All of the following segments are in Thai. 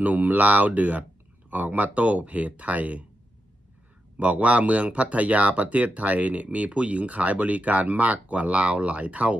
หนุ่มลาวเดือดออกมาโต้เพจไทย บอกว่าเมืองพัทยาประเทศไทยเนี่ยมีผู้หญิงขายบริการมากกว่าลาวหลายเท่า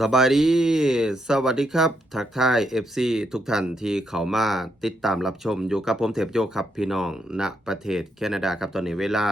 สบายดี สวัสดีครับ ทักทาย FC ทุกท่านที่เข้ามาติดตามรับชมอยู่กับผมเทพโยครับพี่น้องณประเทศแคนาดาครับตอนนี้เวลา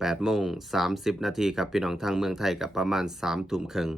8โมง30 นาทีครับพี่น้องทางเมืองไทยกับประมาณ3ทุ่มครึ่ง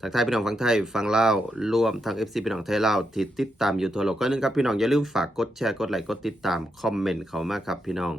ทักทายพี่น้องฟังไทยฟังเล่าวรวมทาง FC พี่น้องไทยเล่าวที่ติดตามอยู่ทั่วโลกก็นึงครับพี่น้องอย่าลืมฝากกดแชร์กดไลค์กดติดตามคอมเมนต์เขามาครับพี่น้อง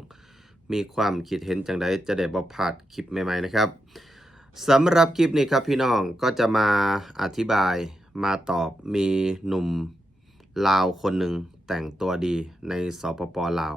มีความคิดเห็นจังใดจะได้บ่พลาดคลิปใหม่ๆนะครับสำหรับคลิปนี้ครับพี่น้องก็จะมาอธิบายมาตอบมีหนุ่มลาวคนหนึ่งแต่งตัวดีในสปปลาว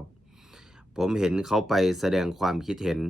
ผมเห็นเขาไปแสดงความคิดเห็น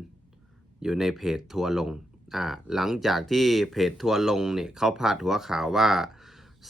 อยู่ในเพจทัวลงอ่าหลังจากที่เพจทัวลงเนี่ยเขาพาดหัวข่าวว่า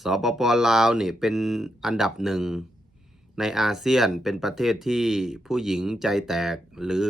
สปปลาวเนี่ยเป็นอันดับหนึ่งในอาเซียนเป็นประเทศที่ผู้หญิงใจแตก หรือ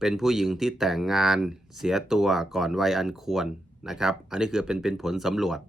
เป็นผู้หญิงที่แต่งงานเสียตัวก่อนวัยอันควรนะครับ อันนี้คือเป็นเป็นผลสำรวจ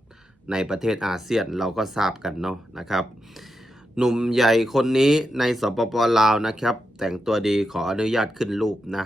ในประเทศอาเซียนเราก็ทราบกันเนาะนะครับ หนุ่มใหญ่คนนี้ในสปปลาวนะครับ แต่งตัวดีขออนุญาตขึ้นรูปนะ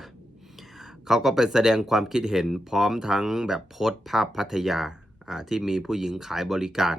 เขาก็ไปแสดงความคิดเห็นพร้อมทั้งแบบโพสต์ภาพพัทยาที่มีผู้หญิงขายบริการ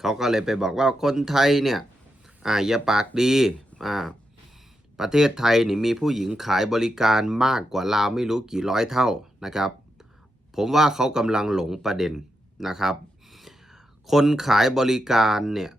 เขาก็เลยไปบอกว่าคนไทยเนี่ยอ่าอย่าปากดีอ่าประเทศไทยนี่มีผู้หญิงขายบริการมากกว่าลาวไม่รู้กี่ร้อยเท่านะครับ ผมว่าเขากำลังหลงประเด็นนะครับ คนขายบริการเนี่ย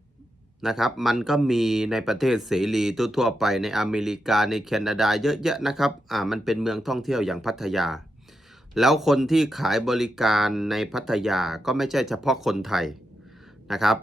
นะครับมันก็มีในประเทศเสรีทั่วๆไปในอเมริกาในแคนาดาเยอะแยะนะครับอ่ามันเป็นเมืองท่องเที่ยวอย่างพัทยา แล้วคนที่ขายบริการในพัทยาก็ไม่ใช่เฉพาะคนไทยนะครับ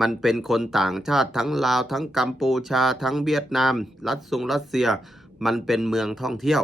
มันเป็นคนต่างชาติทั้งลาวทั้งกัมพูชา ทั้งเวียดนาม รัสซุงรัสเซีย มันเป็นเมืองท่องเที่ยว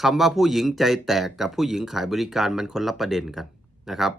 คำว่าผู้หญิงใจแตกกับผู้หญิงขายบริการมันคนละประเด็นกันนะครับ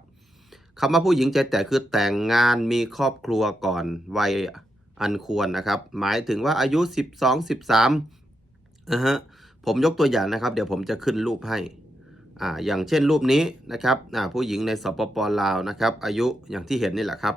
คำว่าผู้หญิงใจแตกคือแต่งงานมีครอบครัวก่อนวัยอันควรนะครับ หมายถึงว่าอายุ 12 13นะฮะผมยกตัวอย่างนะครับ เดี๋ยวผมจะขึ้นรูปให้อ่าอย่างเช่นรูปนี้นะครับอ่าผู้หญิงในสปปลาวนะครับ อายุอย่างที่เห็นนี่แหละครับ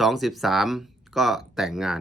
12 13 ก็แต่งงาน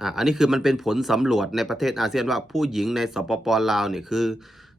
อ่าอันนี้คือมันเป็นผลสำรวจในประเทศอาเซียนว่าผู้หญิงในสปปลาวเนี่ยคือ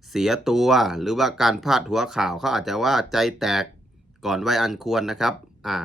เสียตัวหรือว่าการพลาดหัวข่าวเขาอาจจะว่าใจแตก ก่อนวัยอันควรนะครับอ่า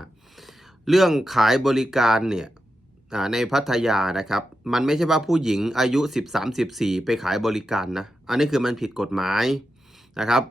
เรื่องขายบริการเนี่ยในพัทยานะครับ มันไม่ใช่ว่าผู้หญิงอายุ 13 14 ไปขายบริการนะ อันนี้คือมันผิดกฎหมายนะครับ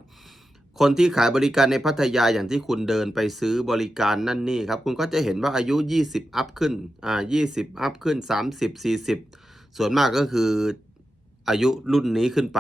คนที่ขายบริการในพัทยาอย่างที่คุณเดินไปซื้อบริการนั่นนี่ครับ คุณก็จะเห็นว่าอายุ 20 อัพขึ้น อ่า 20 อัพขึ้น 30 40 ส่วนมากก็คืออายุรุ่นนี้ขึ้นไป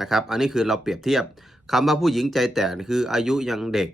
นะครับ อันนี้คือเราเปรียบเทียบคำว่าผู้หญิงใจแตกคืออายุยังเด็ก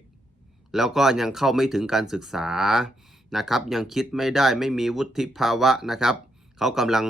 แล้วก็ยังเข้าไม่ถึงการศึกษานะครับ ยังคิดไม่ได้ไม่มีวุฒิภาวะนะครับเขากำลัง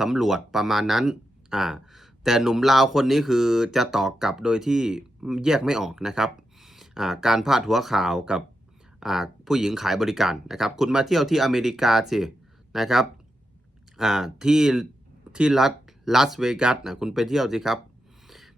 สำรวจประมาณนั้นอ่าแต่หนุ่มลาวคนนี้คือจะตอบกลับโดยที่แยกไม่ออกนะครับอ่าการพาดหัวข่าวกับอ่าผู้หญิงขายบริการนะครับ คุณมาเที่ยวที่อเมริกาสินะครับอ่าที่ที่รัฐลาสเวกัสนะคุณไปเที่ยวสิครับ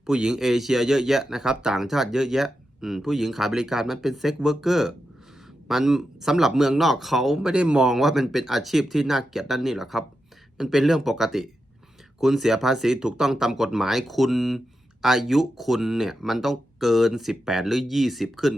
ผู้หญิงเอเชียเยอะแยะนะครับ ต่างชาติเยอะแยะ ผู้หญิงขายบริการมันเป็นเซ็กเวอร์เกอร์มันสำหรับเมืองนอกเขาไม่ได้มองว่ามันเป็นอาชีพที่น่าเกลียดนั่นนี่หรอกครับ มันเป็นเรื่องปกติ คุณเสียภาษีถูกต้องตามกฎหมายคุณอายุคุณเนี่ยมันต้องเกิน 18 หรือ 20 ขึ้น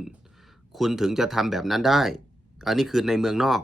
คุณถึงจะทำแบบนั้นได้ อันนี้คือในเมืองนอก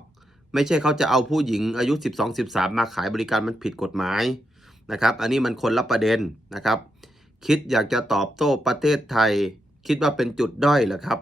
ไม่ใช่เขาจะเอาผู้หญิงอายุ 12 13 มาขายบริการมันผิดกฎหมายนะครับ อันนี้มันคนละประเด็นนะครับ คิดอยากจะตอบโต้ประเทศไทย คิดว่าเป็นจุดด้อยเหรอครับ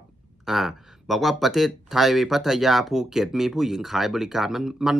อ่า บอกว่าประเทศไทยพัทยาภูเก็ตมีผู้หญิงขายบริการมันมัน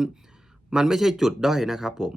มันไม่ใช่จุดด้อยนะครับผม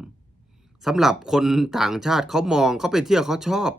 สำหรับคนต่างชาติเขามองเขาไปเที่ยวเขาชอบ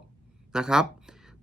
นะครับ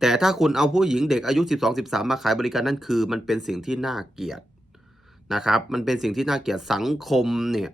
แต่ถ้าคุณเอาผู้หญิงเด็กอายุ 12 13 มาขายบริการนั่นคือ มันเป็นสิ่งที่น่าเกลียดนะครับ มันเป็นสิ่งที่น่าเกลียดสังคมเนี่ย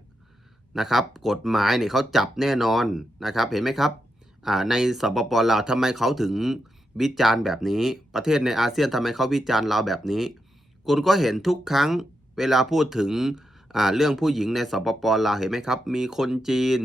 นะครับ กฎหมายเนี่ยเขาจับแน่นอนนะครับ เห็นไหมครับอ่าในสปปลาวทำไมเขาถึง วิจารณ์แบบนี้ ประเทศในอาเซียนทำไมเขาวิจารณ์เราแบบนี้ คุณก็เห็นทุกครั้งเวลาพูดถึงเรื่องผู้หญิงในสปปลาวเห็นไหมครับ มีคนจีน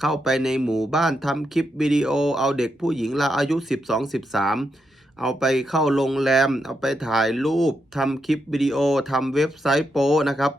เข้าไปในหมู่บ้านทำคลิปวิดีโอ เอาเด็กผู้หญิงลาอายุ 12 13 เอาไปเข้าโรงแรม เอาไปถ่ายรูปทำคลิปวิดีโอทำเว็บไซต์โป้นะครับ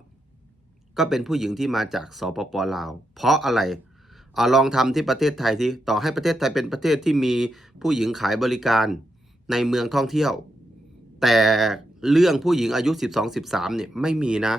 ก็เป็นผู้หญิงที่มาจากสปปลาว เพราะอะไร อลองทำที่ประเทศไทยที่ต่อให้ประเทศไทยเป็นประเทศที่มีผู้หญิงขายบริการในเมืองท่องเที่ยว แต่เรื่องผู้หญิงอายุ 12 13เนี่ยไม่มีนะ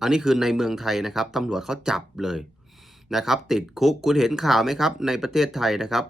อันนี้คือในเมืองไทยนะครับตำรวจเขาจับเลยนะครับ ติดคุกคุณเห็นข่าวไหมครับ ในประเทศไทยนะครับ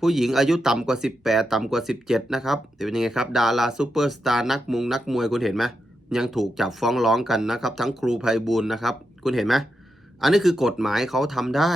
ผู้หญิงอายุต่ำกว่า 18 ต่ำกว่า 17 นะครับเป็นยังไงครับ ดาราซูเปอร์สตาร์นักมุงนักมวยคุณเห็นไหมยังถูกจับฟ้องร้องกันนะครับ ทั้งครูภัยบูลย์นะครับ คุณเห็นไหม อันนี้คือกฎหมายเขาทำได้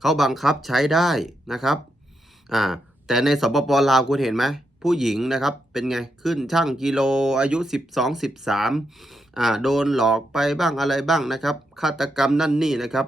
เขาบังคับใช้ได้นะครับอ่าแต่ในสปปลาวคุณเห็นไหมผู้หญิงนะครับเป็นไงขึ้นช่างกิโลอายุ 12 13อ่าโดนหลอกไปบ้างอะไรบ้างนะครับฆาตกรรมนั่นนี่นะครับ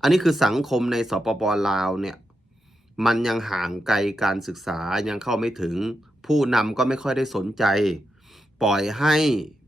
อันนี้คือสังคมในสปปลาวเนี่ยมันยังห่างไกลการศึกษายังเข้าไม่ถึง ผู้นำก็ไม่ค่อยได้สนใจ ปล่อยให้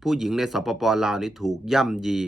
ผู้หญิงในสปปลาวนี่ถูกย่ำยี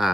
อ่า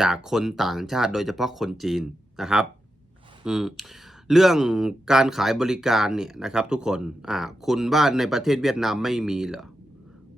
จากคนต่างชาติโดยเฉพาะคนจีนนะครับอืมเรื่องการขายบริการเนี่ยนะครับ ทุกคนอ่าคุณว่าในประเทศเวียดนามไม่มีเหรอ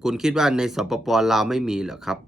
คุณคิดว่าในสปปลาวไม่มีเหรอครับ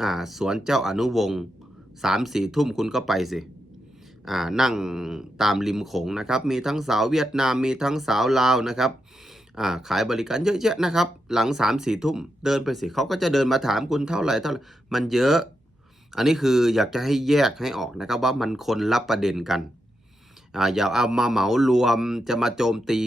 อ่าสวนเจ้าอนุวงศ์สามสี่ทุ่มคุณก็ไปสิอ่านั่งตามริมโขงนะครับ มีทั้งสาวเวียดนามมีทั้งสาวลาวนะครับอ่าขายบริการเยอะแยะนะครับ หลังสามสี่ทุ่มเดินไปสิเขาก็จะเดินมาถามคุณเท่าไหร่เท่าไหร่มันเยอะ อันนี้คืออยากจะให้แยกให้ออกนะครับว่ามันคนรับประเด็นกันอ่าอย่าเอามาเหมารวมจะมาโจมตี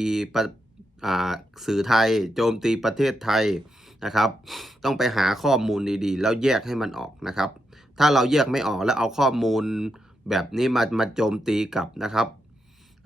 อ่าสื่อไทย โจมตีประเทศไทยนะครับ ต้องไปหาข้อมูลดีๆ แล้วแยกให้มันออกนะครับ ถ้าเราแยกไม่ออกแล้วเอาข้อมูลแบบนี้มามาโจมตีกลับนะครับ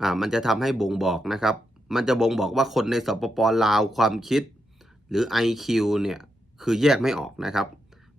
อ่ามันจะทำให้บ่งบอกนะครับ มันจะบ่งบอกว่าคนในสปปลาวความคิด หรือ IQ เนี่ยคือแยกไม่ออกนะครับ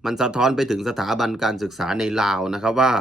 มันสะท้อนไปถึงสถาบันการศึกษาในลาวนะครับว่า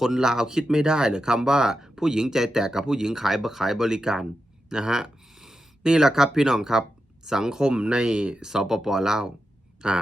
คนลาวคิดไม่ได้เลยคำว่าผู้หญิงใจแตกกับผู้หญิงขายขายบริการนะฮะนี่แหละครับพี่น้องครับสังคมในสปปลาวอ่า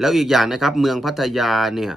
แล้วอีกอย่างนะครับเมืองพัทยาเนี่ย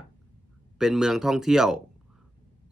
เป็นเมืองท่องเที่ยว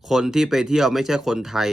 คนที่ไปเที่ยวไม่ใช่คนไทย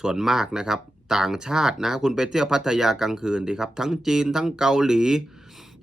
ส่วนมากนะครับ ต่างชาตินะคุณไปเที่ยวพัทยากลางคืนดีครับ ทั้งจีนทั้งเกาหลี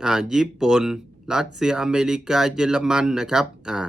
อ่าญี่ปุ่น รัสเซียอเมริกาเยอรมันนะครับอ่า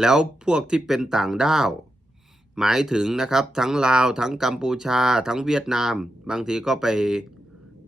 แล้วพวกที่เป็นต่างด้าว หมายถึงนะครับทั้งลาวทั้งกัมพูชา ทั้งเวียดนาม บางทีก็ไป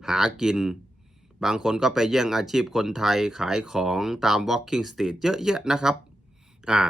หากิน บางคนก็ไปแย่งอาชีพคนไทยขายของตาม Walking Street เยอะแยะนะครับอ่า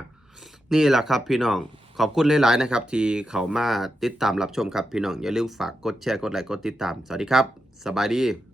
นี่แหละครับพี่น้องขอบคุณหลาย ๆ นะครับ ที่เขามาติดตามรับชมครับพี่น้อง อย่าลืมฝากกดแชร์กดไลค์กดติดตาม สวัสดีครับ สบายดี